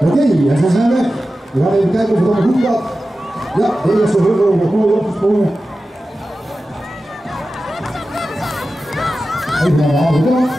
Oké, en ze zijn weg. We gaan even kijken of het allemaal goed gaat. Ja, de eerste hurdle wordt mooi opgesprongen. Even naar de halve kant.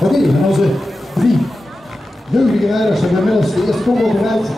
Oké, en onze drie jeugdige rijders hebben inmiddels de eerste kom bereikt.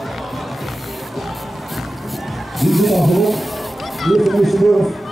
Die zit al voorop. Die heeft de meeste durf.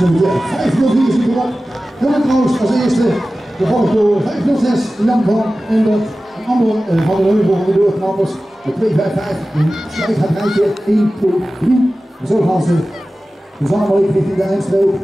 Nummer 503 zit erop. Jan Kroos als eerste, gevolgd door 506 Jan van Endert. Ander uh, van de Heuvel van de Deurknappers. De 255 sluit het rijtje 1, 2, 3. En zo gaan ze gezamenlijk richting de eindstreep.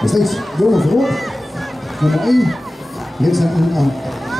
Nog steeds Johan voorop. Nummer 1. Dit zijn een,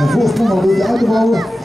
een voorsprong een beetje uit te bouwen.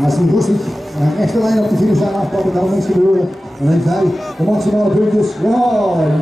En als hij rustig een echte lijn op de finish aan afpakken, er niks gebeuren. Dan heeft hij de maximale puntjes. Ja,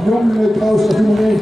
jonge Klaus als nummer 1.